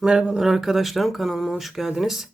Merhabalar arkadaşlarım kanalıma hoş geldiniz.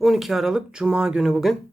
12 Aralık Cuma günü bugün.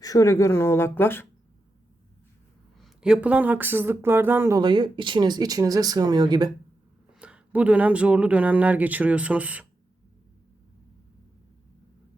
Şöyle görün oğlaklar. Yapılan haksızlıklardan dolayı içiniz içinize sığmıyor gibi. Bu dönem zorlu dönemler geçiriyorsunuz.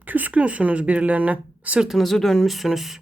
Küskünsünüz birilerine. Sırtınızı dönmüşsünüz.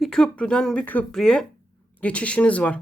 Bir köprüden bir köprüye geçişiniz var.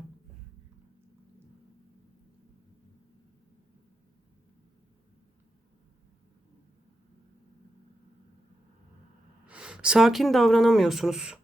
Sakin davranamıyorsunuz.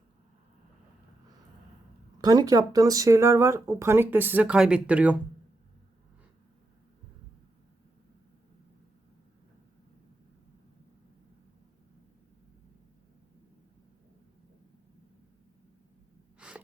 Panik yaptığınız şeyler var. O panik de size kaybettiriyor.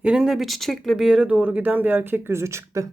Elinde bir çiçekle bir yere doğru giden bir erkek yüzü çıktı.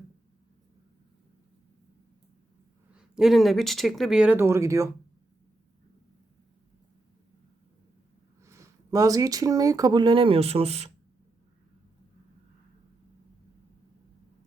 Elinde bir çiçekle bir yere doğru gidiyor. Vazgeçilmeyi kabullenemiyorsunuz.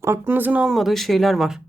Aklınızın almadığı şeyler var.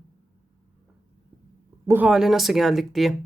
Bu hale nasıl geldik diye.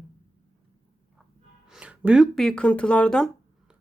Büyük bir yıkıntılardan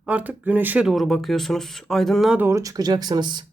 artık güneşe doğru bakıyorsunuz. Aydınlığa doğru çıkacaksınız.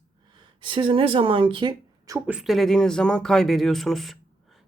Siz ne zaman ki çok üstelediğiniz zaman kaybediyorsunuz.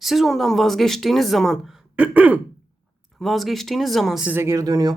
Siz ondan vazgeçtiğiniz zaman vazgeçtiğiniz zaman size geri dönüyor.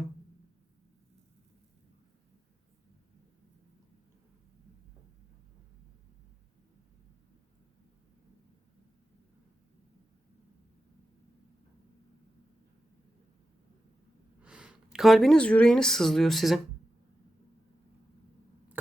Kalbiniz, yüreğiniz sızlıyor sizin.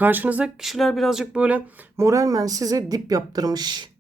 Karşınızdaki kişiler birazcık böyle moralmen size dip yaptırmış.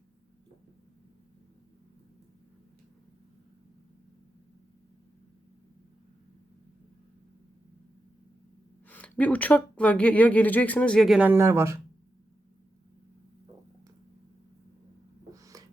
Bir uçakla ya geleceksiniz ya gelenler var.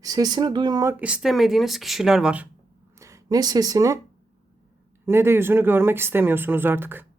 Sesini duymak istemediğiniz kişiler var. Ne sesini ne de yüzünü görmek istemiyorsunuz artık.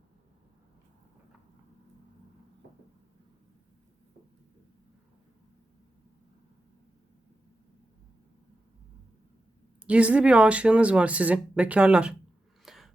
Gizli bir aşığınız var sizin bekarlar.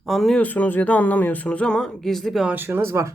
Anlıyorsunuz ya da anlamıyorsunuz ama gizli bir aşığınız var.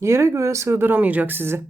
Yere göğe sığdıramayacak sizi.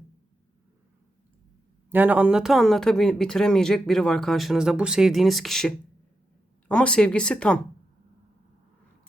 Yani anlata anlata bi- bitiremeyecek biri var karşınızda. Bu sevdiğiniz kişi. Ama sevgisi tam.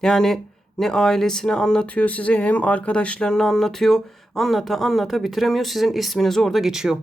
Yani ne ailesine anlatıyor size hem arkadaşlarına anlatıyor. Anlata anlata bitiremiyor. Sizin isminiz orada geçiyor.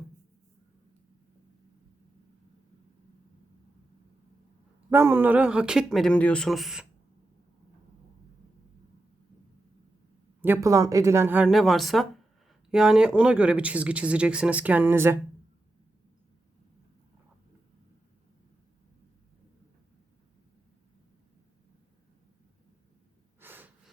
Ben bunları hak etmedim diyorsunuz. Yapılan, edilen her ne varsa yani ona göre bir çizgi çizeceksiniz kendinize.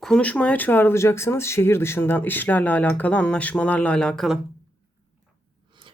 Konuşmaya çağrılacaksınız şehir dışından işlerle alakalı, anlaşmalarla alakalı.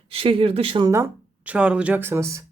Şehir dışından çağrılacaksınız.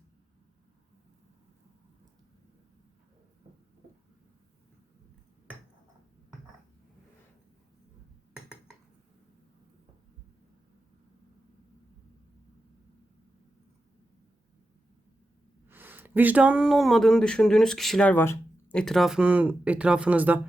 Vicdanının olmadığını düşündüğünüz kişiler var etrafının etrafınızda.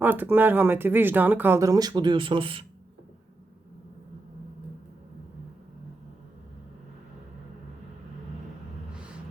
Artık merhameti, vicdanı kaldırmış bu diyorsunuz.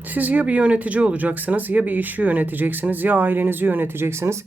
Siz ya bir yönetici olacaksınız, ya bir işi yöneteceksiniz, ya ailenizi yöneteceksiniz.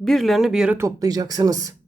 Birilerini bir yere toplayacaksınız.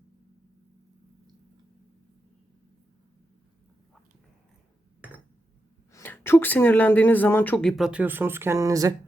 Çok sinirlendiğiniz zaman çok yıpratıyorsunuz kendinizi.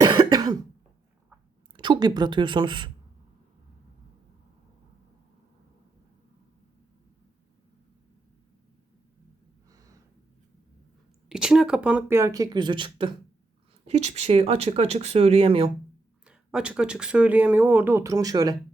çok yıpratıyorsunuz. İçine kapanık bir erkek yüzü çıktı. Hiçbir şeyi açık açık söyleyemiyor. Açık açık söyleyemiyor. Orada oturmuş öyle.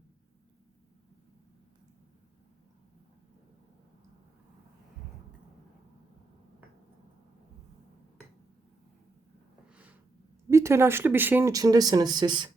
telaşlı bir şeyin içindesiniz siz.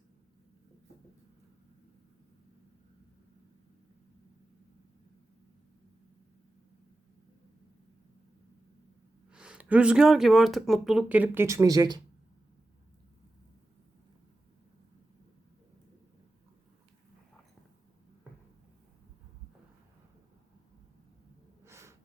Rüzgar gibi artık mutluluk gelip geçmeyecek.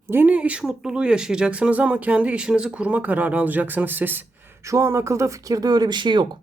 Yeni iş mutluluğu yaşayacaksınız ama kendi işinizi kurma kararı alacaksınız siz. Şu an akılda fikirde öyle bir şey yok.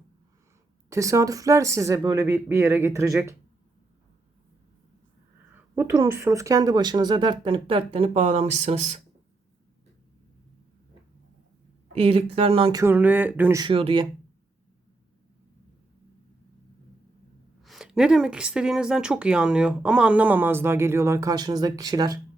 Tesadüfler size böyle bir, bir yere getirecek. Oturmuşsunuz kendi başınıza dertlenip dertlenip ağlamışsınız. İyilikler nankörlüğe dönüşüyor diye. Ne demek istediğinizden çok iyi anlıyor ama anlamamazlığa geliyorlar karşınızdaki kişiler.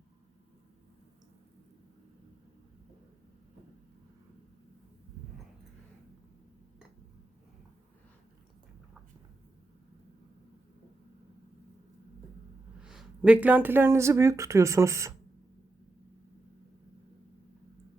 Beklentilerinizi büyük tutuyorsunuz.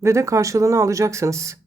Ve de karşılığını alacaksınız.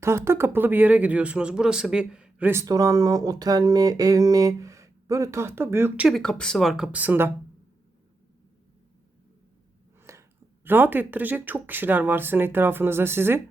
Tahta kapılı bir yere gidiyorsunuz. Burası bir restoran mı, otel mi, ev mi? Böyle tahta büyükçe bir kapısı var kapısında. Rahat ettirecek çok kişiler var sizin etrafınızda sizi.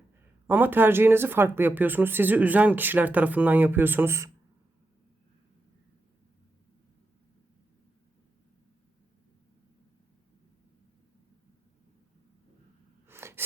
Ama tercihinizi farklı yapıyorsunuz. Sizi üzen kişiler tarafından yapıyorsunuz.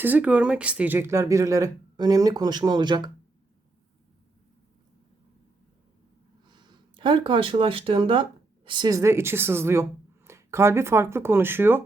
Sizi görmek isteyecekler birileri. Önemli konuşma olacak. Her karşılaştığında sizde içi sızlıyor. Kalbi farklı konuşuyor,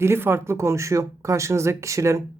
dili farklı konuşuyor karşınızdaki kişilerin.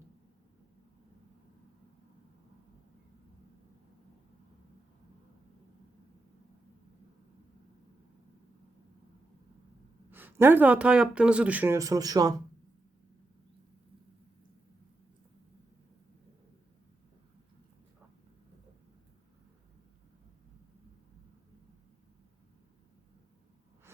Nerede hata yaptığınızı düşünüyorsunuz şu an?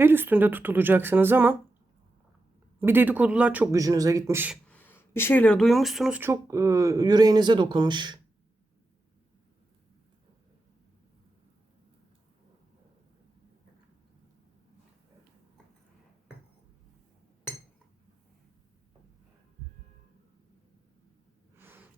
El üstünde tutulacaksınız ama bir dedikodular çok gücünüze gitmiş. Bir şeyleri duymuşsunuz çok e, yüreğinize dokunmuş.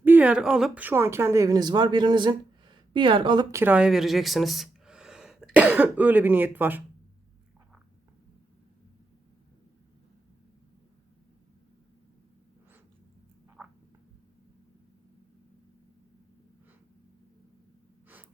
Bir yer alıp şu an kendi eviniz var birinizin. Bir yer alıp kiraya vereceksiniz. Öyle bir niyet var.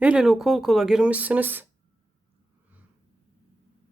El ele kol kola girmişsiniz.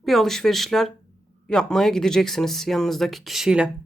Bir alışverişler yapmaya gideceksiniz yanınızdaki kişiyle.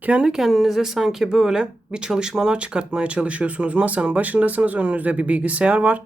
Kendi kendinize sanki böyle bir çalışmalar çıkartmaya çalışıyorsunuz. Masanın başındasınız, önünüzde bir bilgisayar var.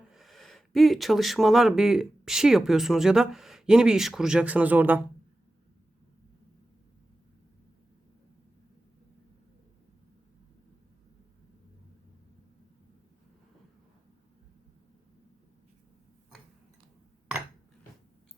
Bir çalışmalar, bir, şey yapıyorsunuz ya da yeni bir iş kuracaksınız oradan.